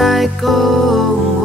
I go